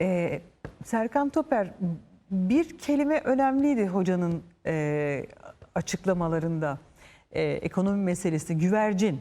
Ee, Serkan Toper bir kelime önemliydi hocanın e, açıklamalarında. Ee, ekonomi meselesi güvercin.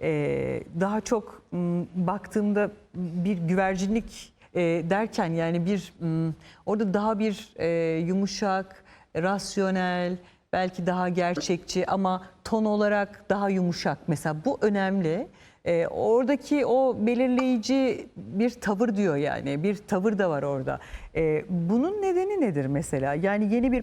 Ee, daha çok m, baktığımda bir güvercinlik e, derken yani bir m, orada daha bir e, yumuşak, rasyonel, belki daha gerçekçi ama ton olarak daha yumuşak. Mesela bu önemli. Ee, oradaki o belirleyici bir tavır diyor yani bir tavır da var orada. Ee, bunun nedeni nedir mesela? Yani yeni bir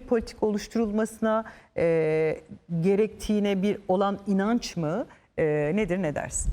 politik oluşturulmasına e, gerektiğine bir olan inanç mı? E, nedir ne dersin?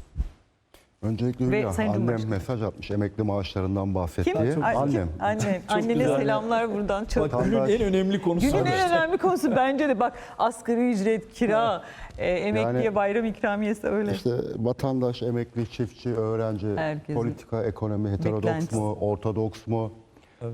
Öncelikle Hülya, Sayın annem Cumhurbaşkanı. mesaj atmış emekli maaşlarından bahsetti. Kim? Ay, Annem. Kim? Annem. Annene güzel. selamlar buradan. Çok Bak günün en önemli konusu. Günün en önemli konusu bence de bak asgari ücret, kira, e, emekliye Yani- bayram ikramiyesi öyle. İşte vatandaş, emekli, çiftçi, öğrenci, Herkesin politika, ekonomi heterodoks beklentisi. mu, ortodoks mu,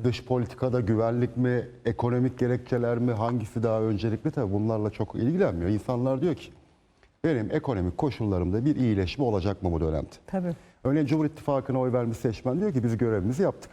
dış politikada güvenlik mi, ekonomik gerekçeler mi, hangisi daha öncelikli tabii bunlarla çok ilgilenmiyor. İnsanlar diyor ki benim ekonomik koşullarımda bir iyileşme olacak mı bu dönemde? Tabii. Örneğin Cumhur İttifakı'na oy vermiş seçmen diyor ki biz görevimizi yaptık.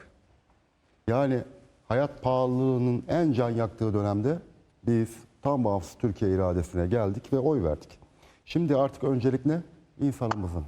Yani hayat pahalılığının en can yaktığı dönemde biz tam bağımsız Türkiye iradesine geldik ve oy verdik. Şimdi artık öncelik ne? İnsanımızın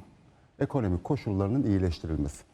ekonomik koşullarının iyileştirilmesi.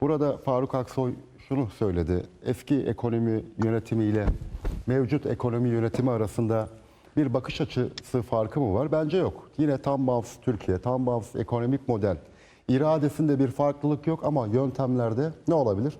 Burada Faruk Aksoy şunu söyledi. Eski ekonomi yönetimiyle mevcut ekonomi yönetimi arasında bir bakış açısı farkı mı var? Bence yok. Yine tam bağımsız Türkiye, tam bağımsız ekonomik model. İradesinde bir farklılık yok ama yöntemlerde ne olabilir?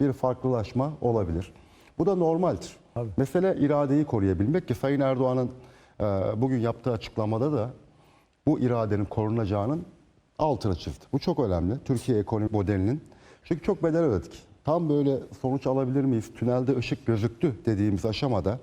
Bir farklılaşma olabilir. Bu da normaldir. Mesele iradeyi koruyabilmek ki Sayın Erdoğan'ın e, bugün yaptığı açıklamada da bu iradenin korunacağının altını çizdi. Bu çok önemli. Türkiye ekonomi modelinin. Çünkü çok bedel ödedik. Tam böyle sonuç alabilir miyiz? Tünelde ışık gözüktü dediğimiz aşamada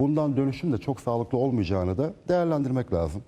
bundan dönüşün de çok sağlıklı olmayacağını da değerlendirmek lazım.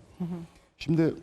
Şimdi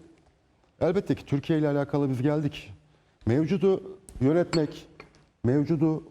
elbette ki Türkiye ile alakalı biz geldik. Mevcudu yönetmek, mevcudu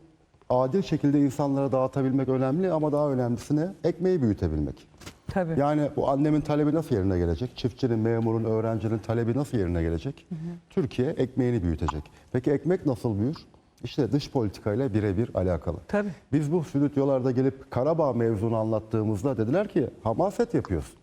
adil şekilde insanlara dağıtabilmek önemli ama daha önemlisi ne? Ekmeği büyütebilmek. Tabii. Yani bu annemin talebi nasıl yerine gelecek? Çiftçinin, memurun, öğrencinin talebi nasıl yerine gelecek? Türkiye ekmeğini büyütecek. Peki ekmek nasıl büyür? İşte dış politikayla birebir alakalı. Tabii. Biz bu stüdyolarda gelip Karabağ mevzunu anlattığımızda dediler ki hamaset yapıyorsun.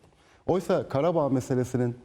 Oysa Karabağ meselesinin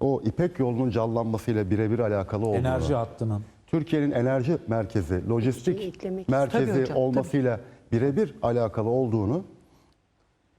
o İpek yolunun canlanmasıyla birebir alakalı olduğunu, Enerji hattının. Türkiye'nin enerji merkezi, lojistik merkezi Tabii hocam, olmasıyla birebir alakalı olduğunu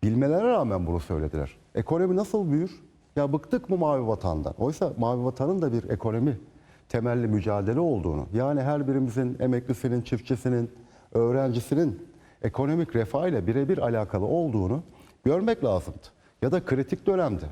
bilmelerine rağmen bunu söylediler. Ekonomi nasıl büyür? Ya bıktık mı mavi vatandan? Oysa mavi vatanın da bir ekonomi temelli mücadele olduğunu, yani her birimizin emeklisinin, çiftçisinin, öğrencisinin ekonomik refah ile birebir alakalı olduğunu görmek lazımdı. Ya da kritik dönemde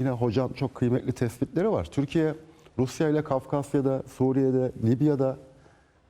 Yine hocam çok kıymetli tespitleri var. Türkiye, Rusya ile Kafkasya'da, Suriye'de, Libya'da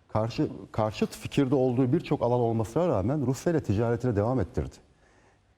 karşı karşıt fikirde olduğu birçok alan olmasına rağmen Rusya ile ticaretine devam ettirdi.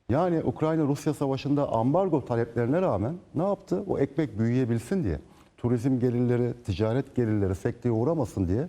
Yani Ukrayna-Rusya savaşında ambargo taleplerine rağmen ne yaptı? O ekmek büyüyebilsin diye, turizm gelirleri, ticaret gelirleri sekteye uğramasın diye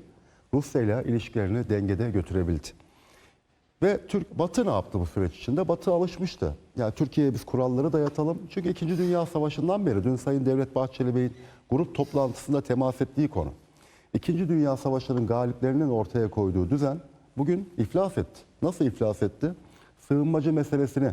Rusya ile ilişkilerini dengede götürebildi. Ve Türk Batı ne yaptı bu süreç içinde? Batı alışmıştı. Yani Türkiye'ye biz kuralları dayatalım. Çünkü 2. Dünya Savaşı'ndan beri dün Sayın Devlet Bahçeli Bey'in grup toplantısında temas ettiği konu. 2. Dünya Savaşı'nın galiplerinin ortaya koyduğu düzen bugün iflas etti. Nasıl iflas etti? Sığınmacı meselesini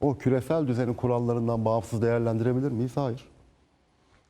o küresel düzenin kurallarından bağımsız değerlendirebilir miyiz? Hayır.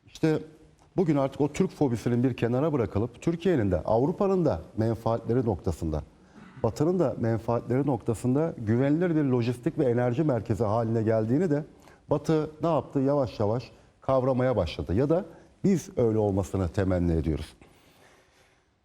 İşte bugün artık o Türk fobisinin bir kenara bırakılıp Türkiye'nin de Avrupa'nın da menfaatleri noktasında, Batı'nın da menfaatleri noktasında güvenilir bir lojistik ve enerji merkezi haline geldiğini de Batı ne yaptı? Yavaş yavaş kavramaya başladı. Ya da biz öyle olmasını temenni ediyoruz.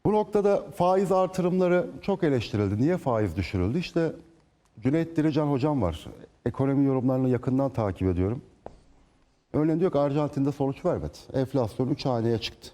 Bu noktada faiz artırımları çok eleştirildi. Niye faiz düşürüldü? İşte Cüneyt Dirican hocam var. Ekonomi yorumlarını yakından takip ediyorum. Örneğin diyor ki Arjantin'de sonuç vermedi. Enflasyon 3 haneye çıktı.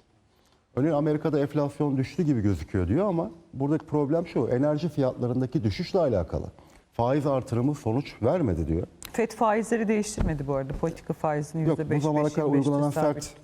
Örneğin Amerika'da enflasyon düştü gibi gözüküyor diyor ama buradaki problem şu. Enerji fiyatlarındaki düşüşle alakalı. Faiz artırımı sonuç vermedi diyor. FED faizleri değiştirmedi bu arada. Politika faizini Yok, %5, bu zamana kadar 5, 25'te uygulanan sert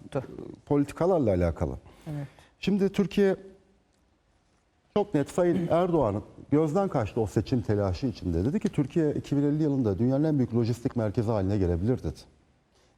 politikalarla alakalı. Evet. Şimdi Türkiye çok net Sayın Erdoğan'ın gözden kaçtı o seçim telaşı içinde. Dedi ki Türkiye 2050 yılında dünyanın en büyük lojistik merkezi haline gelebilir dedi.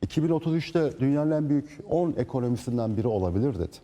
2033'te dünyanın en büyük 10 ekonomisinden biri olabilir dedi.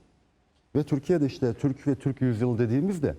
Ve Türkiye'de işte Türk ve Türk yüzyılı dediğimizde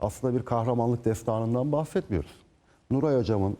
aslında bir kahramanlık destanından bahsetmiyoruz. Nuray Hocam'ın,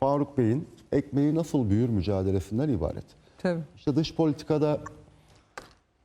Faruk Bey'in ekmeği nasıl büyür mücadelesinden ibaret. Tabii. İşte dış politikada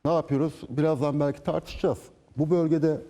ne yapıyoruz? Birazdan belki tartışacağız. Bu bölgede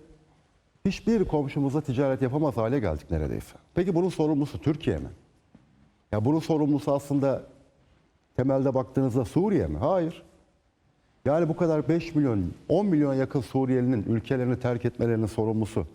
hiçbir komşumuzla ticaret yapamaz hale geldik neredeyse. Peki bunun sorumlusu Türkiye mi? Ya bunun sorumlusu aslında temelde baktığınızda Suriye mi? Hayır. Yani bu kadar 5 milyon, 10 milyon yakın Suriyelinin ülkelerini terk etmelerinin sorumlusu.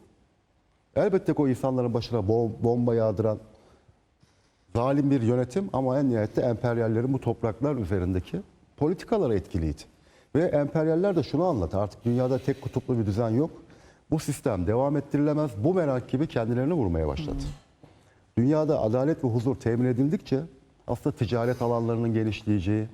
Elbette ki o insanların başına bom- bomba yağdıran zalim bir yönetim ama en nihayette emperyallerin bu topraklar üzerindeki politikalara etkiliydi. Ve emperyaller de şunu anlatır. Artık dünyada tek kutuplu bir düzen yok. Bu sistem devam ettirilemez. Bu merak gibi kendilerini vurmaya başladı. Dünyada adalet ve huzur temin edildikçe aslında ticaret alanlarının genişleyeceği,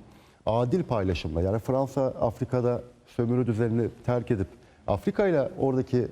adil paylaşımla yani Fransa Afrika'da sömürü düzenini terk edip Afrika ile oradaki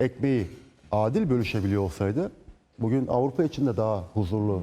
ekmeği adil bölüşebiliyor olsaydı bugün Avrupa için de daha huzurlu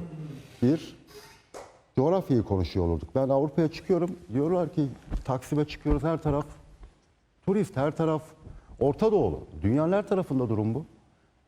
bir coğrafyayı konuşuyor olurduk. Ben Avrupa'ya çıkıyorum diyorlar ki Taksim'e çıkıyoruz her taraf turist her taraf Orta Doğulu. Dünyanın her tarafında durum bu.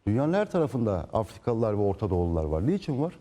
Dünyanın her tarafında Afrikalılar ve Orta Doğulular var. Niçin var?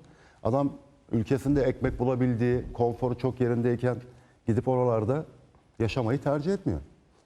Adam ülkesinde ekmek bulabildiği, konforu çok yerindeyken gidip oralarda yaşamayı tercih etmiyor.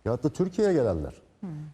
Ya da Türkiye'ye gelenler.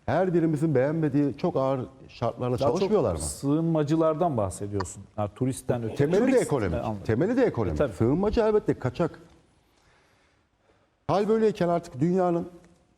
Her birimizin beğenmediği çok ağır şartlarla Daha çalışmıyorlar mı? Sığınmacılardan bahsediyorsun. Yani turistten öte. Temeli de ekonomik. Anladım. Temeli de ekonomik. E, tabii. Sığınmacı elbette kaçak. Hal böyleyken artık dünyanın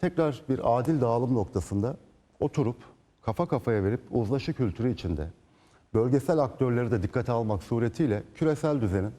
tekrar bir adil dağılım noktasında oturup kafa kafaya verip uzlaşı kültürü içinde bölgesel aktörleri de dikkate almak suretiyle küresel düzenin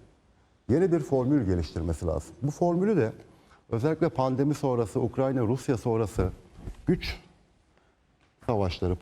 yeni bir formül geliştirmesi lazım. Bu formülü de özellikle pandemi sonrası, Ukrayna-Rusya sonrası güç savaşları,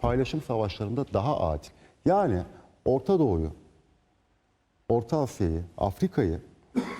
paylaşım, savaşlarında daha adil. Yani Orta Doğu'yu, Orta Asya'yı, Afrika'yı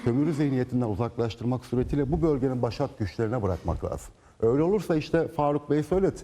sömürü zihniyetinden uzaklaştırmak suretiyle bu bölgenin başat güçlerine bırakmak lazım. Öyle olursa işte Faruk Bey söyledi.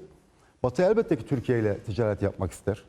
Batı elbette ki Türkiye ile ticaret yapmak ister.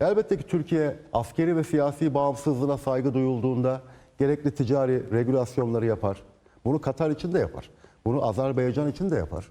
Elbette ki Türkiye askeri ve siyasi bağımsızlığına saygı duyulduğunda gerekli ticari regülasyonları yapar. Bunu Katar için de yapar. Bunu Azerbaycan için de yapar.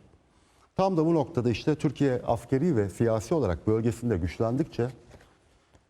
Tam da bu noktada işte Türkiye askeri ve siyasi olarak bölgesinde güçlendikçe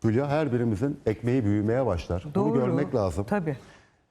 Hülya her birimizin ekmeği büyümeye başlar. Bunu Doğru. görmek lazım. Tabii.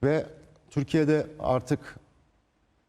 Ve Türkiye'de artık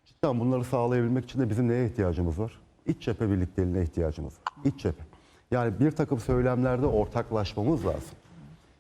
cidden bunları sağlayabilmek için de bizim neye ihtiyacımız var? İç cephe birlikteliğine ihtiyacımız var. İç cephe. Yani bir takım söylemlerde ortaklaşmamız lazım.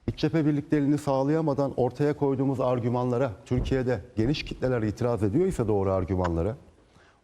İç cephe birlikteliğini sağlayamadan ortaya koyduğumuz argümanlara, Türkiye'de geniş kitleler itiraz ediyor ise doğru argümanlara,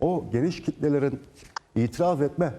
o geniş kitlelerin itiraz etme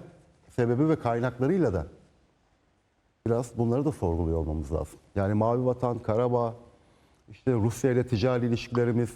sebebi ve kaynaklarıyla da biraz bunları da sorguluyor olmamız lazım. Yani Mavi Vatan, Karabağ, işte Rusya ile ticari ilişkilerimiz,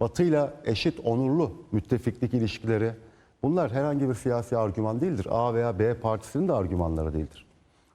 Batı ile eşit onurlu müttefiklik ilişkileri bunlar herhangi bir siyasi argüman değildir. A veya B partisinin de argümanları değildir.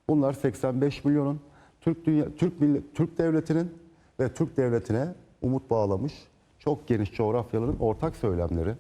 Bunlar 85 milyonun Türk dünya, Türk millet, Türk devletinin ve Türk devletine umut bağlamış çok geniş coğrafyaların ortak söylemleri.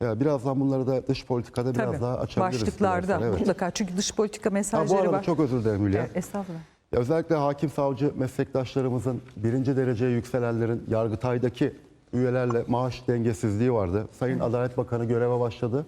Ya birazdan bunları da dış politikada biraz Tabii. daha açabiliriz. Başlıklarda. Evet. mutlaka. Çünkü dış politika Ha, bu mesajları arada var. çok özür dilerim Hülya. Evet, estağfurullah. Ya özellikle hakim savcı meslektaşlarımızın birinci dereceye yükselenlerin Yargıtay'daki üyelerle maaş dengesizliği vardı. Sayın Adalet Bakanı göreve başladı.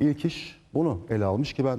İlk iş bunu ele almış ki ben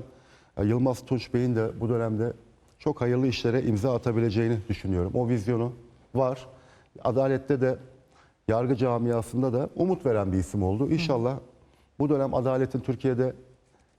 e, Yılmaz Tunç Bey'in de bu dönemde çok hayırlı işlere imza atabileceğini düşünüyorum. O vizyonu var. Adalette de yargı camiasında da umut veren bir isim oldu. İnşallah bu dönem adaletin Türkiye'de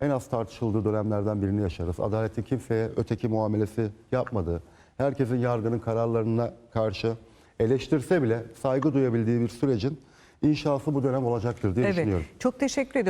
en az tartışıldığı dönemlerden birini yaşarız. Adaletin kimseye öteki muamelesi yapmadığı, herkesin yargının kararlarına karşı eleştirse bile saygı duyabildiği bir sürecin inşası bu dönem olacaktır diye Evet. düşünüyorum. Çok teşekkür ediyorum.